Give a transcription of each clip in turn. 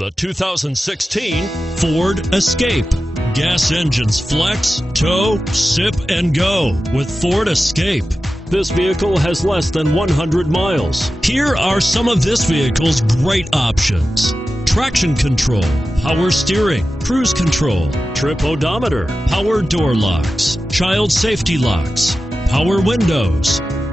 The 2016 Ford Escape. Gas engines flex, tow, sip, and go with Ford Escape. This vehicle has less than 100 miles. Here are some of this vehicle's great options traction control, power steering, cruise control, trip odometer, power door locks, child safety locks, power windows,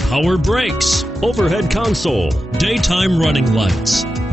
power brakes, overhead console, daytime running lights.